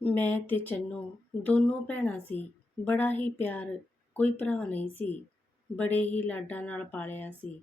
ਮੈਂ ਤੇ ਚੰਨੋ ਦੋਨੋਂ ਭੈਣਾਂ ਸੀ। ਬੜਾ ਹੀ ਪਿਆਰ, ਕੋਈ ਭਰਾ ਨਹੀਂ ਸੀ। ਬੜੇ ਹੀ ਲਾਡਾਂ ਨਾਲ ਪਾਲਿਆ ਸੀ।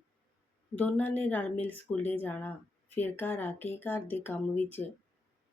ਦੋਨਾਂ ਨੇ ਰਲ ਮਿਲ ਸਕੂਲੇ ਜਾਣਾ, ਫਿਰ ਘਰ ਆ ਕੇ ਘਰ ਦੇ ਕੰਮ ਵਿੱਚ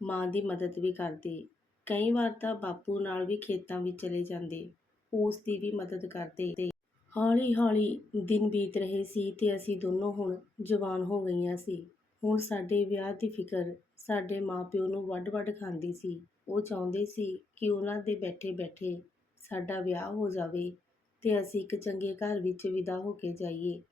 ਮਾਂ ਦੀ ਮਦਦ ਵੀ ਕਰਦੇ। ਕਈ ਵਾਰ ਤਾਂ ਬਾਪੂ ਨਾਲ ਵੀ ਖੇਤਾਂ ਵਿੱਚ ਚਲੇ ਜਾਂਦੇ, ਉਸ ਦੀ ਵੀ ਮਦਦ ਕਰਦੇ। ਤੇ ਹੌਲੀ ਹੌਲੀ ਦਿਨ ਬੀਤ ਰਹੇ ਸੀ ਤੇ ਅਸੀਂ ਦੋਨੋਂ ਹੁਣ ਜਵਾਨ ਹੋ ਗਈਆਂ ਸੀ। ਹੁਣ ਸਾਡੇ ਵਿਆਹ ਦੀ ਫਿਕਰ ਸਾਡੇ ਮਾਪਿਓ ਨੂੰ ਵੱਡ-ਵੱਡ ਖਾਂਦੀ ਸੀ। ਉਹ ਚਾਹੁੰਦੇ ਸੀ ਕਿ ਉਹਨਾਂ ਦੇ ਬੈਠੇ-ਬੈਠੇ ਸਾਡਾ ਵਿਆਹ ਹੋ ਜਾਵੇ ਤੇ ਅਸੀਂ ਇੱਕ ਚੰਗੇ ਘਰ ਵਿੱਚ ਵਿਦਾ ਹੋ ਕੇ ਜਾਈਏ।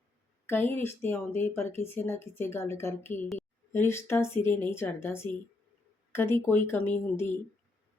ਕਈ ਰਿਸ਼ਤੇ ਆਉਂਦੇ ਪਰ ਕਿਸੇ ਨਾ ਕਿਸੇ ਗੱਲ ਕਰਕੇ ਰਿਸ਼ਤਾ ਸਿਰੇ ਨਹੀਂ ਚੜਦਾ ਸੀ। ਕਦੀ ਕੋਈ ਕਮੀ ਹੁੰਦੀ,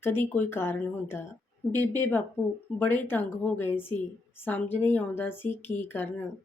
ਕਦੀ ਕੋਈ ਕਾਰਨ ਹੁੰਦਾ। ਬੇਬੇ ਬਾਪੂ ਬੜੇ ਤੰਗ ਹੋ ਗਏ ਸੀ। ਸਮਝ ਨਹੀਂ ਆਉਂਦਾ ਸੀ ਕੀ ਕਰਨ।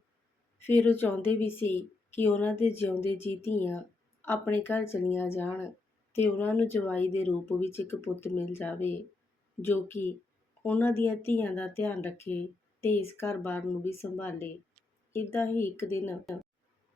ਫਿਰ ਉਹ ਚਾਹੁੰਦੇ ਵੀ ਸੀ ਕਿ ਉਹਨਾਂ ਦੇ ਜਿਉਂਦੇ ਜੀ ਧੀਆਂ ਆਪਣੇ ਘਰ ਚਲੀਆਂ ਜਾਣ। ਅਤੇ ਉਹਨਾਂ ਨੂੰ ਜਵਾਈ ਦੇ ਰੂਪ ਵਿੱਚ ਇੱਕ ਪੁੱਤ ਮਿਲ ਜਾਵੇ, ਜੋ ਕਿ ਉਹਨਾਂ ਦੀਆਂ ਧੀਆਂ ਦਾ ਧਿਆਨ ਰੱਖੇ ਅਤੇ ਇਸ ਘਰ-ਬਾਰ ਨੂੰ ਵੀ ਸੰਭਾਲੇ। ਇੱਦਾਂ ਹੀ ਇੱਕ ਦਿਨ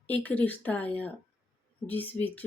ਇੱਕ ਰਿਸ਼ਤਾ ਆਇਆ, ਜਿਸ ਵਿੱਚ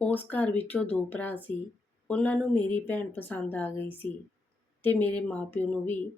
ਉਸ ਘਰ ਵਿੱਚੋਂ ਦੋ ਭਰਾ ਸੀ। ਉਹਨਾਂ ਨੂੰ ਮੇਰੀ ਭੈਣ ਪਸੰਦ ਆ ਗਈ ਸੀ ਅਤੇ ਮੇਰੇ ਮਾਂ ਪਿਓ ਨੂੰ ਵੀ।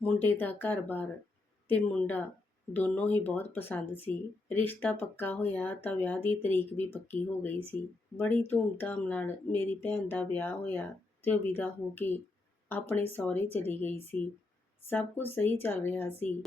ਮੁੰਡੇ ਦਾ ਘਰ-ਬਾਰ ਅਤੇ ਮੁੰਡਾ ਦੋਨੋਂ ਹੀ ਬਹੁਤ ਪਸੰਦ ਸੀ। ਰਿਸ਼ਤਾ ਪੱਕਾ ਹੋਇਆ ਤਾਂ ਵਿਆਹ ਦੀ ਤਰੀਕ ਵੀ ਪੱਕੀ ਹੋ ਗਈ ਸੀ। ਬੜੀ ਧੂਮਧਾਮ ਨਾਲ ਮੇਰੀ ਭੈਣ ਦਾ ਵਿਆਹ ਹੋਇਆ ਤੇ ਉਹ ਵਿਦਾ ਹੋ ਕੇ ਆਪਣੇ ਸਹੁਰੇ ਚਲੀ ਗਈ ਸੀ। ਸਭ ਕੁਝ ਸਹੀ ਚੱਲ ਰਿਹਾ ਸੀ।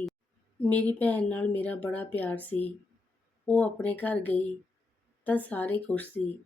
ਮੇਰੀ ਭੈਣ ਨਾਲ ਮੇਰਾ ਬੜਾ ਪਿਆਰ ਸੀ। ਉਹ ਆਪਣੇ ਘਰ ਗਈ ਤਾਂ ਸਾਰੇ ਖੁਸ਼ ਸੀ।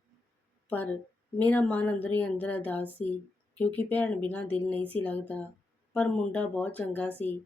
ਪਰ ਮੇਰਾ ਮਨ ਅੰਦਰੋਂ ਹੀ ਅੰਦਰ ਉਦਾਸ ਸੀ ਕਿਉਂਕਿ ਭੈਣ ਬਿਨਾਂ ਦਿਲ ਨਹੀਂ ਸੀ ਲੱਗਦਾ। ਪਰ ਮੁੰਡਾ ਬਹੁਤ ਚੰਗਾ ਸੀ।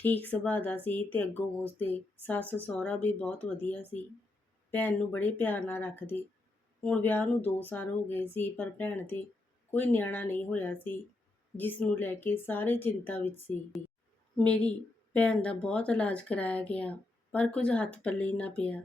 ਠੀਕ ਸੁਭਾਅ ਦਾ ਸੀ ਤੇ ਅੱਗੋਂ ਉਸਦੇ ਸੱਸ ਸਹੁਰਾ ਵੀ ਬਹੁਤ ਵਧੀਆ ਸੀ। ਭੈਣ ਨੂੰ ਬੜੇ ਪਿਆਰ ਨਾਲ ਰੱਖਦੇ। ਹੁਣ ਵਿਆਹ ਨੂੰ 2 ਸਾਲ ਹੋ ਗਏ ਸੀ, ਪਰ ਭੈਣ ਤੇ ਕੋਈ ਨਿਆਣਾ ਨਹੀਂ ਹੋਇਆ ਸੀ, ਜਿਸ ਨੂੰ ਲੈ ਕੇ ਸਾਰੇ ਚਿੰਤਾ ਵਿੱਚ ਸੀ। ਮੇਰੀ ਭੈਣ ਦਾ ਬਹੁਤ ਇਲਾਜ ਕਰਾਇਆ ਗਿਆ, ਪਰ ਕੁਝ ਹੱਥ ਪੱਲੇ ਹੀ ਨਾ ਪਿਆ।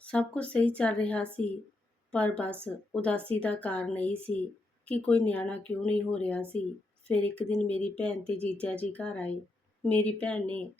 ਸਭ ਕੁਝ ਸਹੀ ਚੱਲ ਰਿਹਾ ਸੀ, ਪਰ ਬਸ ਉਦਾਸੀ ਦਾ ਕਾਰਨ ਇਹ ਸੀ ਕਿ ਕੋਈ ਨਿਆਣਾ ਕਿਉਂ ਨਹੀਂ ਹੋ ਰਿਹਾ ਸੀ। ਫਿਰ ਇੱਕ ਦਿਨ ਮੇਰੀ ਭੈਣ ਤੇ ਜੀਜਾ ਜੀ ਘਰ ਆਏ। ਮੇਰੀ ਭੈਣ ਨੇ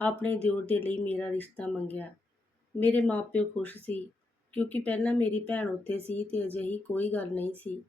ਆਪਣੇ ਦਿਓਰ ਦੇ ਲਈ ਮੇਰਾ ਰਿਸ਼ਤਾ ਮੰਗਿਆ। ਮੇਰੇ ਮਾਪਿਓ ਖੁਸ਼ ਸੀ ਕਿਉਂਕਿ ਪਹਿਲਾਂ ਮੇਰੀ ਭੈਣ ਉੱਥੇ ਸੀ ਅਤੇ ਅਜਿਹੀ ਕੋਈ ਗੱਲ ਨਹੀਂ ਸੀ।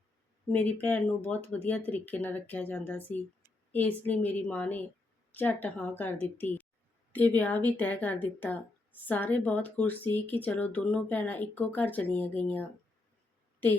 ਮੇਰੀ ਭੈਣ ਨੂੰ ਬਹੁਤ ਵਧੀਆ ਤਰੀਕੇ ਨਾਲ ਰੱਖਿਆ ਜਾਂਦਾ ਸੀ। ਇਸ ਲਈ ਮੇਰੀ ਮਾਂ ਨੇ ਝੱਟ ਹਾਂ ਕਰ ਦਿੱਤੀ ਅਤੇ ਵਿਆਹ ਵੀ ਤੈਅ ਕਰ ਦਿੱਤਾ। ਸਾਰੇ ਬਹੁਤ ਖੁਸ਼ ਸੀ ਕਿ ਚਲੋ ਦੋਨੋਂ ਭੈਣਾਂ ਇੱਕੋ ਘਰ ਚਲੀਆਂ ਗਈਆਂ ਅਤੇ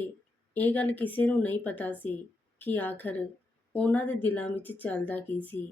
ਇਹ ਗੱਲ ਕਿਸੇ ਨੂੰ ਨਹੀਂ ਪਤਾ ਸੀ ਕਿ ਆਖਰ ਉਹਨਾਂ ਦੇ ਦਿਲਾਂ ਵਿੱਚ ਚੱਲਦਾ ਕੀ ਸੀ।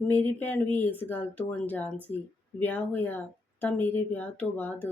ਮੇਰੀ ਭੈਣ ਵੀ ਇਸ ਗੱਲ ਤੋਂ ਅਣਜਾਣ ਸੀ। ਵਿਆਹ ਹੋਇਆ ਤਾਂ ਮੇਰੇ ਵਿਆਹ ਤੋਂ ਬਾਅਦ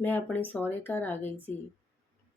ਮੈਂ ਆਪਣੇ ਸਹੁਰੇ ਘਰ ਆ ਗਈ ਸੀ।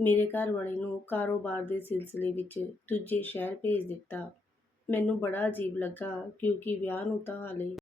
ਮੇਰੇ ਘਰ ਵਾਲੇ ਨੂੰ ਕਾਰੋਬਾਰ ਦੇ ਸਿਲਸਿਲੇ ਵਿੱਚ ਦੂਜੇ ਸ਼ਹਿਰ ਭੇਜ ਦਿੱਤਾ। ਮੈਨੂੰ ਬੜਾ ਅਜੀਬ ਲੱਗਾ ਕਿਉਂਕਿ ਵਿਆਹ ਨੂੰ ਤਾਂ ਹਾਲੇ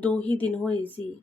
ਦੋ ਹੀ ਦਿਨ ਹੋਏ ਸੀ।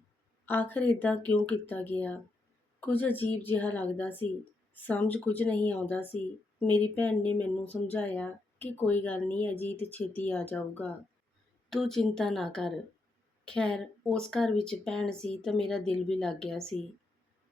ਆਖਰ ਇਦਾਂ ਕਿਉਂ ਕੀਤਾ ਗਿਆ? ਕੁਝ ਅਜੀਬ ਜਿਹਾ ਲੱਗਦਾ ਸੀ। ਸਮਝ ਕੁਝ ਨਹੀਂ ਆਉਂਦਾ ਸੀ। ਮੇਰੀ ਭੈਣ ਨੇ ਮੈਨੂੰ ਸਮਝਾਇਆ ਕਿ ਕੋਈ ਗੱਲ ਨਹੀਂ, ਅਜੀਤ ਛੇਤੀ ਆ ਜਾਊਗਾ। ਤੂੰ ਚਿੰਤਾ ਨਾ ਕਰ। ਖੈਰ, ਉਸ ਘਰ ਵਿੱਚ ਭੈਣ ਸੀ ਤਾਂ ਮੇਰਾ ਦਿਲ ਵੀ ਲੱਗ ਗਿਆ ਸੀ।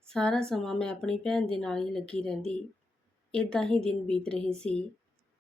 ਸਾਰਾ ਸਮਾਂ ਮੈਂ ਆਪਣੀ ਭੈਣ ਦੇ ਨਾਲ ਹੀ ਲੱਗੀ ਰਹਿੰਦੀ। ਇਦਾਂ ਹੀ ਦਿਨ ਬੀਤ ਰਹੇ ਸੀ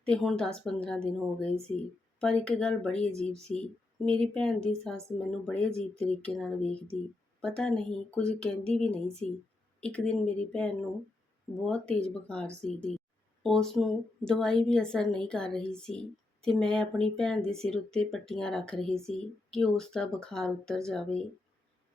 ਤੇ ਹੁਣ 10-15 ਦਿਨ ਹੋ ਗਏ ਸੀ। ਪਰ ਇੱਕ ਗੱਲ ਬੜੀ ਅਜੀਬ ਸੀ, ਮੇਰੀ ਭੈਣ ਦੀ ਸੱਸ ਮੈਨੂੰ ਬੜੇ ਅਜੀਬ ਤਰੀਕੇ ਨਾਲ ਵੇਖਦੀ। ਪਤਾ ਨਹੀਂ, ਕੁਝ ਕਹਿੰਦੀ ਵੀ ਨਹੀਂ ਸੀ। ਇੱਕ ਦਿਨ ਮੇਰੀ ਭੈਣ ਨੂੰ ਬਹੁਤ ਤੇਜ਼ ਬੁਖਾਰ ਸੀ। ਉਸ ਨੂੰ ਦਵਾਈ ਵੀ ਅਸਰ ਨਹੀਂ ਕਰ ਰਹੀ ਸੀ। ਤੇ ਮੈਂ ਆਪਣੀ ਭੈਣ ਦੇ ਸਿਰ ਉੱਤੇ ਪੱਟੀਆਂ ਰੱਖ ਰਹੀ ਸੀ ਕਿ ਉਸ ਦਾ ਬੁਖਾਰ ਉਤਰ ਜਾਵੇ।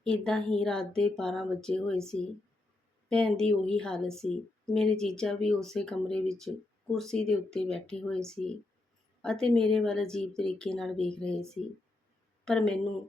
ਇਦਾਂ ਹੀ ਰਾਤ ਦੇ 12 ਵਜੇ ਹੋਏ ਸੀ। ਭੈਣ ਦੀ ਉਹੀ ਹਾਲਤ ਸੀ। ਮੇਰੇ ਜੀਜਾ ਵੀ ਉਸੇ ਕਮਰੇ ਵਿੱਚ ਕੁਰਸੀ ਦੇ ਉੱਤੇ ਬੈਠੇ ਹੋਏ ਸੀ ਅਤੇ ਮੇਰੇ ਵੱਲ ਅਜੀਬ ਤਰੀਕੇ ਨਾਲ ਵੇਖ ਰਹੇ ਸੀ। ਪਰ ਮੈਨੂੰ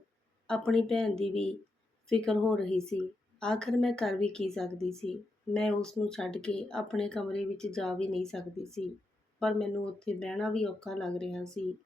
ਆਪਣੀ ਭੈਣ ਦੀ ਵੀ ਫਿਕਰ ਹੋ ਰਹੀ ਸੀ। ਆਖਰ ਮੈਂ ਕਰ ਵੀ ਕੀ ਸਕਦੀ ਸੀ? ਮੈਂ ਉਸ ਨੂੰ ਛੱਡ ਕੇ ਆਪਣੇ ਕਮਰੇ ਵਿੱਚ ਜਾ ਵੀ ਨਹੀਂ ਸਕਦੀ ਸੀ। ਪਰ ਮੈਨੂੰ ਉੱਥੇ ਬਹਿਣਾ ਵੀ ਔਖਾ ਲੱਗ ਰਿਹਾ ਸੀ।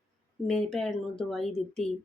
ਮੇਰੀ ਭੈਣ ਨੂੰ ਦਵਾਈ ਦਿੱਤੀ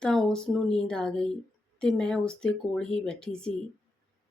ਤਾਂ ਉਸ ਨੂੰ ਨੀਂਦ ਆ ਗਈ ਤੇ ਮੈਂ ਉਸ ਦੇ ਕੋਲ ਹੀ ਬੈਠੀ ਸੀ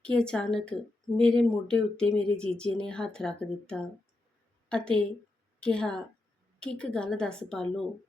ਕਿ ਅਚਾਨਕ ਮੇਰੇ ਮੋਢੇ ਉੱਤੇ ਮੇਰੇ ਜੀਜੇ ਨੇ ਹੱਥ ਰੱਖ ਦਿੱਤਾ ਅਤੇ ਕਿਹਾ ਕਿ ਇੱਕ ਗੱਲ ਦੱਸ ਪਾਲੋ,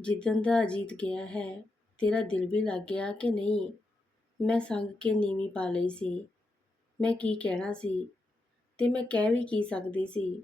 ਜਿੱਦਣ ਦਾ ਅਜੀਤ ਗਿਆ ਹੈ, ਤੇਰਾ ਦਿਲ ਵੀ ਲੱਗ ਗਿਆ ਕਿ ਨਹੀਂ? ਮੈਂ ਸੰਗ ਕੇ ਨੀਵੀਂ ਪਾ ਲਈ ਸੀ। ਮੈਂ ਕੀ ਕਹਿਣਾ ਸੀ? ਤੇ ਮੈਂ ਕਹਿ ਵੀ ਕੀ ਸਕਦੀ ਸੀ?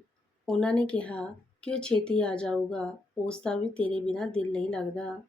ਉਹਨਾਂ ਨੇ ਕਿਹਾ ਕਿ ਉਹ ਛੇਤੀ ਆ ਜਾਊਗਾ, ਉਸ ਦਾ ਵੀ ਤੇਰੇ ਬਿਨਾਂ ਦਿਲ ਨਹੀਂ ਲੱਗਦਾ।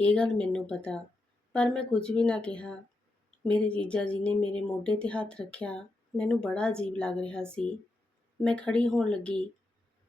ਇਹ ਗੱਲ ਮੈਨੂੰ ਪਤਾ, ਪਰ ਮੈਂ ਕੁਝ ਵੀ ਨਾ ਕਿਹਾ। ਮੇਰੇ ਜੀਜਾ ਜੀ ਨੇ ਮੇਰੇ ਮੋਢੇ ਤੇ ਹੱਥ ਰੱਖਿਆ। ਮੈਨੂੰ ਬੜਾ ਅਜੀਬ ਲੱਗ ਰਿਹਾ ਸੀ। ਮੈਂ ਖੜੀ ਹੋਣ ਲੱਗੀ।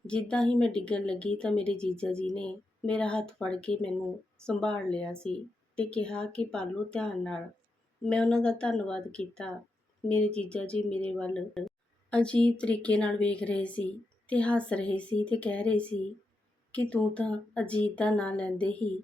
ਜਿੱਦਾਂ ਹੀ ਮੈਂ ਡਿੱਗਣ ਲੱਗੀ ਤਾਂ ਮੇਰੇ ਜੀਜਾ ਜੀ ਨੇ ਮੇਰਾ ਹੱਥ ਫੜ ਕੇ ਮੈਨੂੰ ਸੰਭਾਲ ਲਿਆ ਸੀ ਤੇ ਕਿਹਾ ਕਿ ਪਾਲੋ ਧਿਆਨ ਨਾਲ। ਮੈਂ ਉਹਨਾਂ ਦਾ ਧੰਨਵਾਦ ਕੀਤਾ। ਮੇਰੇ ਜੀਜਾ ਜੀ ਮੇਰੇ ਵੱਲ ਅਜੀਬ ਤਰੀਕੇ ਨਾਲ ਵੇਖ ਰਹੇ ਸੀ। ਤੇ ਹੱਸ ਰਹੇ ਸੀ ਤੇ ਕਹਿ ਰਹੇ ਸੀ ਕਿ ਤੂੰ ਤਾਂ ਅਜੀਤ ਦਾ ਨਾਂ ਲੈਂਦੇ ਹੀ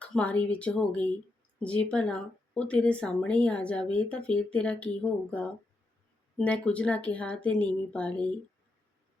ਖਮਾਰੀ ਵਿੱਚ ਹੋ ਗਈ। ਜੇ ਭਲਾ ਉਹ ਤੇਰੇ ਸਾਹਮਣੇ ਹੀ ਆ ਜਾਵੇ ਤਾਂ ਫਿਰ ਤੇਰਾ ਕੀ ਹੋਊਗਾ? ਮੈਂ ਕੁਝ ਨਾ ਕਿਹਾ ਤੇ ਨੀਵੀਂ ਪਾ ਲਈ।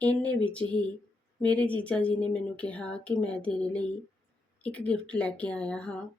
ਇੰਨੇ ਵਿੱਚ ਹੀ ਮੇਰੇ ਜੀਜਾ ਜੀ ਨੇ ਮੈਨੂੰ ਕਿਹਾ ਕਿ ਮੈਂ ਤੇਰੇ ਲਈ ਇੱਕ ਗਿਫਟ ਲੈ ਕੇ ਆਇਆ ਹਾਂ।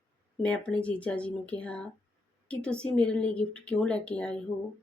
ਮੈਂ ਆਪਣੇ ਜੀਜਾ ਜੀ ਨੂੰ ਕਿਹਾ ਕਿ ਤੁਸੀਂ ਮੇਰੇ ਲਈ ਗਿਫਟ ਕਿਉਂ ਲੈ ਕੇ ਆਏ ਹੋ?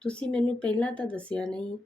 ਤੁਸੀਂ ਮੈਨੂੰ ਪਹਿਲਾਂ ਤਾਂ ਦੱਸਿਆ ਨਹੀਂ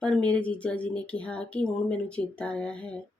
ਪਰ ਮੇਰੇ ਜੀਜਾ ਜੀ ਨੇ ਕਿਹਾ ਕਿ ਹੁਣ ਮੈਨੂੰ ਚੇਤਾ ਆਇਆ ਹੈ।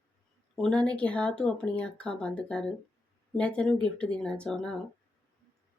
ਉਹਨਾਂ ਨੇ ਕਿਹਾ, ਤੂੰ ਆਪਣੀਆਂ ਅੱਖਾਂ ਬੰਦ ਕਰ। ਮੈਂ ਤੈਨੂੰ ਗਿਫਟ ਦੇਣਾ ਚਾਹੁੰਦਾ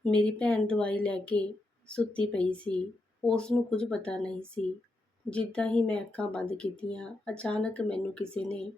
ਮੇਰੀ ਭੈਣ ਦਵਾਈ ਲੈ ਕੇ ਸੁੱਤੀ ਪਈ ਸੀ। ਉਸ ਨੂੰ ਕੁਝ ਪਤਾ ਨਹੀਂ ਸੀ। ਜਿੱਦਾਂ ਹੀ ਮੈਂ ਅੱਖਾਂ ਬੰਦ ਕੀਤੀਆਂ, ਅਚਾਨਕ ਮੈਨੂੰ ਕਿਸੇ ਨੇ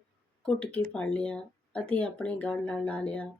ਘੁੱਟ ਕੇ ਫੜ ਲਿਆ ਅਤੇ ਆਪਣੇ ਗਲ ਨਾਲ ਲਾ ਲਿਆ।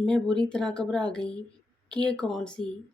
ਮੈਂ ਬੁਰੀ ਤਰ੍ਹਾਂ ਘਬਰਾ ਗਈ ਕਿ ਇਹ ਕੌਣ ਸੀ?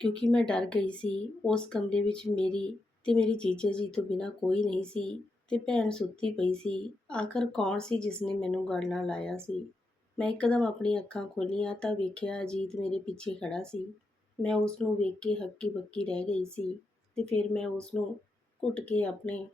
ਕਿਉਂਕਿ ਮੈਂ ਡਰ ਗਈ ਸੀ। ਉਸ ਕਮਰੇ ਵਿੱਚ ਮੇਰੀ ਤੇ ਮੇਰੀ ਜੀਜਾ ਜੀ ਤੋਂ ਬਿਨਾਂ ਕੋਈ ਨਹੀਂ ਸੀ ਤੇ ਭੈਣ ਸੁੱਤੀ ਪਈ ਸੀ। ਆਖਰ ਕੌਣ ਸੀ ਜਿਸ ਨੇ ਮੈਨੂੰ ਗਲ ਨਾਲ ਲਾਇਆ ਸੀ? ਮੈਂ ਇੱਕਦਮ ਆਪਣੀਆਂ ਅੱਖਾਂ ਖੋਲ੍ਹੀਆਂ ਤਾਂ ਵੇਖਿਆ ਅਜੀਤ ਮੇਰੇ ਪਿੱਛੇ ਖੜਾ ਸੀ। ਮੈਂ ਉਸ ਨੂੰ ਵੇਖ ਕੇ ਹੱਕੀ ਬੱਕੀ ਰਹਿ ਗਈ ਸੀ ਤੇ ਫਿਰ ਮੈਂ ਉਸ ਨੂੰ ਘੁੱਟ ਕੇ ਆਪਣੇ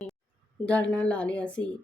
ਗਲ ਨਾਲ ਲਾ ਲਿਆ ਸੀ।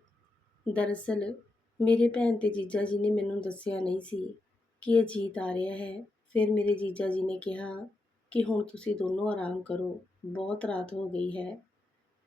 ਦਰਅਸਲ ਮੇਰੇ ਭੈਣ ਤੇ ਜੀਜਾ ਜੀ ਨੇ ਮੈਨੂੰ ਦੱਸਿਆ ਨਹੀਂ ਸੀ ਕਿ ਅਜੀਤ ਆ ਰਿਹਾ ਹੈ। ਫਿਰ ਮੇਰੇ ਜੀਜਾ ਜੀ ਨੇ ਕਿਹਾ ਕਿ ਹੁਣ ਤੁਸੀਂ ਦੋਨੋਂ ਆਰਾਮ ਕਰੋ। ਬਹੁਤ ਰਾਤ ਹੋ ਗਈ ਹੈ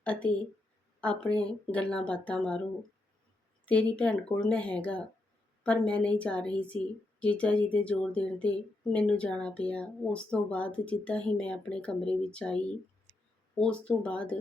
ਅਤੇ ਆਪਣੇ ਗੱਲਾਂ ਬਾਤਾਂ ਮਾਰੋ। ਤੇਰੀ ਭੈਣ ਕੋਲ ਮੈਂ ਹੈਗਾ, ਪਰ ਮੈਂ ਨਹੀਂ ਜਾ ਰਹੀ ਸੀ। ਜੀਜਾ ਜੀ ਦੇ ਜ਼ੋਰ ਦੇਣ ਤੇ ਮੈਨੂੰ ਜਾਣਾ ਪਿਆ। ਉਸ ਤੋਂ ਬਾਅਦ ਜਿੱਦਾਂ ਹੀ ਮੈਂ ਆਪਣੇ ਕਮਰੇ ਵਿੱਚ ਆਈ, ਉਸ ਤੋਂ ਬਾਅਦ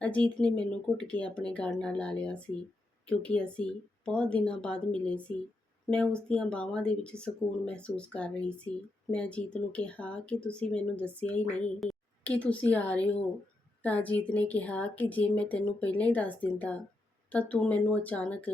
ਅਜੀਤ ਨੇ ਮੈਨੂੰ ਘੁੱਟ ਕੇ ਆਪਣੇ ਗਲ ਨਾਲ ਲਾ ਲਿਆ ਸੀ, ਕਿਉਂਕਿ ਅਸੀਂ ਬਹੁਤ ਦਿਨਾਂ ਬਾਅਦ ਮਿਲੇ ਸੀ। ਮੈਂ ਉਸ ਦੀਆਂ ਬਾਹਾਂ ਦੇ ਵਿੱਚ ਸਕੂਨ ਮਹਿਸੂਸ ਕਰ ਰਹੀ ਸੀ। ਮੈਂ ਅਜੀਤ ਨੂੰ ਕਿਹਾ ਕਿ ਤੁਸੀਂ ਮੈਨੂੰ ਦੱਸਿਆ ਹੀ ਨਹੀਂ। ਕਿ ਤੁਸੀਂ ਆ ਰਹੇ ਹੋ? ਤਾਂ ਅਜੀਤ ਨੇ ਕਿਹਾ ਕਿ ਜੇ ਮੈਂ ਤੈਨੂੰ ਪਹਿਲਾਂ ਹੀ ਦੱਸ ਦਿੰਦਾ, ਤਾਂ ਤੂੰ ਮੈਨੂੰ ਅਚਾਨਕ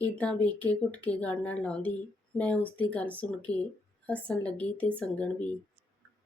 ਇਦਾਂ ਵੇਖ ਕੇ ਘੁੱਟ ਕੇ ਗਲ ਨਾਲ ਲਾਉਂਦੀ। ਮੈਂ ਉਸ ਦੀ ਗੱਲ ਸੁਣ ਕੇ ਹੱਸਣ ਲੱਗੀ ਤੇ ਸੰਗਣ ਵੀ।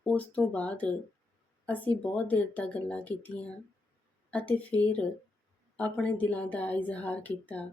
ਉਸ ਤੋਂ ਬਾਅਦ ਅਸੀਂ ਬਹੁਤ ਦੇਰ ਤੱਕ ਗੱਲਾਂ ਕੀਤੀਆਂ ਅਤੇ ਫਿਰ ਆਪਣੇ ਦਿਲਾਂ ਦਾ ਇਜ਼ਹਾਰ ਕੀਤਾ।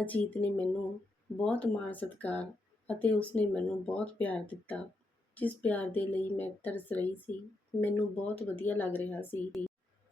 ਅਜੀਤ ਨੇ ਮੈਨੂੰ ਬਹੁਤ ਮਾਣ ਸਤਿਕਾਰ ਅਤੇ ਉਸਨੇ ਮੈਨੂੰ ਬਹੁਤ ਪਿਆਰ ਦਿੱਤਾ। ਜਿਸ ਪਿਆਰ ਦੇ ਲਈ ਮੈਂ ਤਰਸ ਰਹੀ ਸੀ, ਮੈਨੂੰ ਬਹੁਤ ਵਧੀਆ ਲੱਗ ਰਿਹਾ ਸੀ।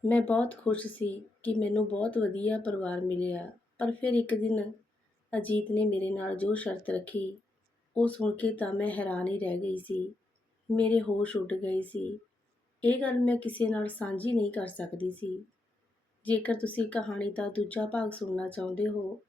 ਮੈਂ ਬਹੁਤ ਖੁਸ਼ ਸੀ ਕਿ ਮੈਨੂੰ ਬਹੁਤ ਵਧੀਆ ਪਰਿਵਾਰ ਮਿਲਿਆ, ਪਰ ਫਿਰ ਇੱਕ ਦਿਨ ਅਜੀਤ ਨੇ ਮੇਰੇ ਨਾਲ ਜੋ ਸ਼ਰਤ ਰੱਖੀ, ਉਹ ਸੁਣ ਕੇ ਤਾਂ ਮੈਂ ਹੈਰਾਨ ਹੀ ਰਹਿ ਗਈ ਸੀ। ਮੇਰੇ ਹੋਸ਼ ਉੱਡ ਗਏ ਸੀ। ਇਹ ਗੱਲ ਮੈਂ ਕਿਸੇ ਨਾਲ ਸਾਂਝੀ ਨਹੀਂ ਕਰ ਸਕਦੀ ਸੀ। ਜੇਕਰ ਤੁਸੀਂ ਕਹਾਣੀ ਦਾ ਦੂਜਾ ਭਾਗ ਸੁਣਨਾ ਚਾਹੁੰਦੇ ਹੋ,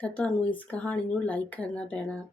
ਤਾਂ ਤੁਹਾਨੂੰ ਇਸ ਕਹਾਣੀ ਨੂੰ ਲਾਈਕ ਕਰਨਾ ਪੈਣਾ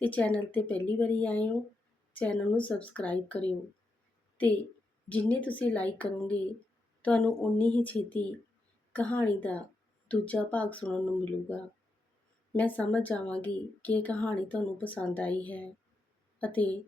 ਤੇ ਚੈਨਲ ਤੇ ਪਹਿਲੀ ਵਾਰੀ ਆਏ ਹੋ ਚੈਨਲ ਨੂੰ ਸਬਸਕ੍ਰਾਈਬ ਕਰਿਓ ਅਤੇ ਜਿੰਨੇ ਤੁਸੀਂ ਲਾਈਕ ਕਰੋਗੇ, ਤੁਹਾਨੂੰ ਉਨੀ ਹੀ ਛੇਤੀ ਕਹਾਣੀ ਦਾ ਦੂਜਾ ਭਾਗ ਸੁਣਨ ਨੂੰ ਮਿਲੂਗਾ। ਮੈਂ ਸਮਝ ਜਾਵਾਂਗੀ ਕਿ ਇਹ ਕਹਾਣੀ ਤੁਹਾਨੂੰ ਪਸੰਦ ਆਈ ਹੈ ਅਤੇ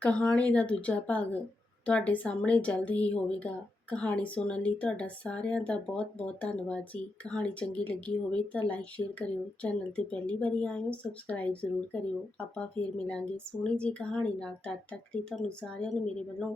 ਕਹਾਣੀ ਦਾ ਦੂਜਾ ਭਾਗ ਤੁਹਾਡੇ ਸਾਹਮਣੇ ਜਲਦ ਹੀ ਹੋਵੇਗਾ। ਕਹਾਣੀ ਸੁਣਨ ਲਈ ਤੁਹਾਡਾ ਸਾਰਿਆਂ ਦਾ ਬਹੁਤ-ਬਹੁਤ ਧੰਨਵਾਦ ਜੀ। ਕਹਾਣੀ ਚੰਗੀ ਲੱਗੀ ਹੋਵੇ ਤਾਂ ਲਾਈਕ ਸ਼ੇਅਰ ਕਰਿਓ। ਚੈਨਲ ਤੇ ਪਹਿਲੀ ਵਾਰੀ ਆਏ ਹੋ ਸਬਸਕ੍ਰਾਈਬ ਜ਼ਰੂਰ ਕਰਿਓ। ਆਪਾਂ ਫੇਰ ਮਿਲਾਂਗੇ ਸੋਹਣੀ ਜੀ ਕਹਾਣੀ ਨਾਲ। ਤਦ ਤੱਕ ਲਈ ਤੁਹਾਨੂੰ ਸਾਰਿਆਂ ਨੂੰ ਮੇਰੇ ਵੱਲੋਂ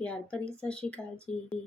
ਪਿਆਰ ਭਰੀ ਸਤਿ ਸ਼੍ਰੀ ਅਕਾਲ ਜੀ।